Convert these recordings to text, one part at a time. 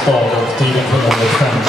baseball, David Pimble,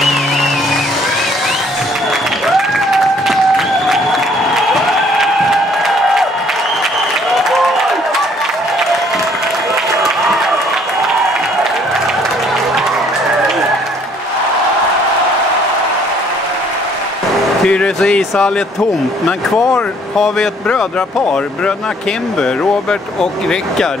Tyresö ishall är tomt, men kvar har vi ett brödrapar, bröderna Kimby, Robert och Rickard.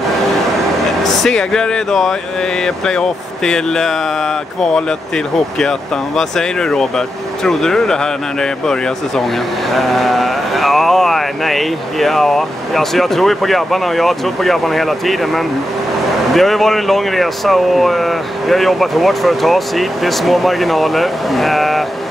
Segrare idag i playoff till eh, kvalet till Hockeyettan. Vad säger du Robert? Trodde du det här när det började säsongen? Uh, ja, nej. Ja. Alltså jag tror ju på grabbarna och jag har trott på grabbarna hela tiden. Men det har ju varit en lång resa och uh, vi har jobbat hårt för att ta oss hit. Det är små marginaler. Uh,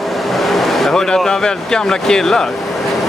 jag hörde var... att du har väldigt gamla killar.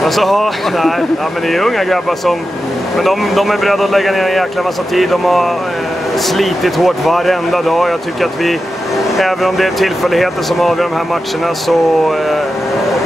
Alltså, nej, ja, men det är unga grabbar som... Men de, de är beredda att lägga ner en jäkla massa tid. De har eh, slitit hårt varenda dag. Jag tycker att vi, även om det är tillfälligheter som avgör de här matcherna, så eh,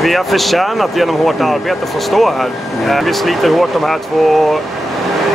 vi har förtjänat genom hårt arbete att få stå här. Eh, vi sliter hårt de här två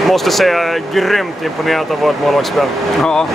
måste säga grymt imponerad av vårt målvaktsspel. Ja,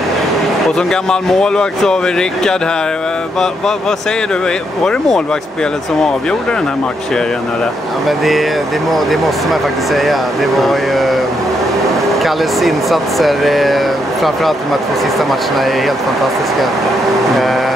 och som gammal målvakt så har vi Rickard här. Va, va, vad säger du? Var det målvaktsspelet som avgjorde den här matchserien eller? Ja, men det, det, må, det måste man faktiskt säga. Det var ju... Kalles insatser, eh, framförallt de här två sista matcherna, är helt fantastiska. Eh,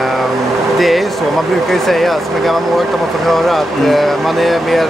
det är ju så, man brukar ju säga, som en gammal målvakt har man fått höra, att mm. eh, man är mer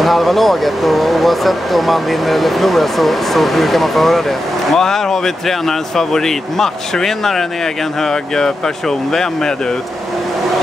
än halva laget och oavsett om man vinner eller förlorar så, så brukar man få höra det. Ja, här har vi tränarens favorit, matchvinnaren, egen hög eh, person. Vem är du?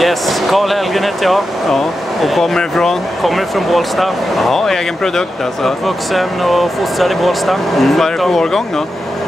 Yes, Karl Helgen heter jag. Ja, och kommer ifrån? Kommer ifrån Bålsta. Ja, egen produkt alltså? Uppvuxen och fostrad i Bålsta. Mm, vad är det för årgång då?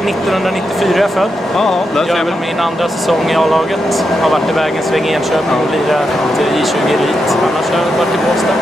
1994 är jag född. Ja, där jag är min andra säsong i A-laget. Har varit i Vägens Sväng i Enköping och lirat J20 Elit. Annars har jag varit i Bålsta.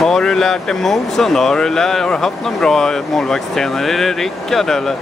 Vad har du lärt dig movesen då? Har du, lär, har du haft någon bra målvaktstränare? Är det Rickard eller?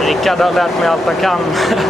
Rickard har lärt mig allt han kan.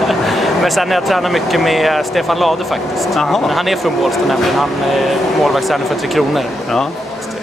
Men sen har jag tränat mycket med Stefan Lade faktiskt. Men han är från Bålsta nämligen. Han är målvaktstränare för Tre Kronor. Ja.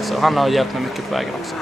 Så han har hjälpt mig mycket på vägen också.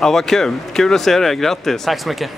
Ja, vad kul. Kul att se dig. Grattis. Tack så mycket.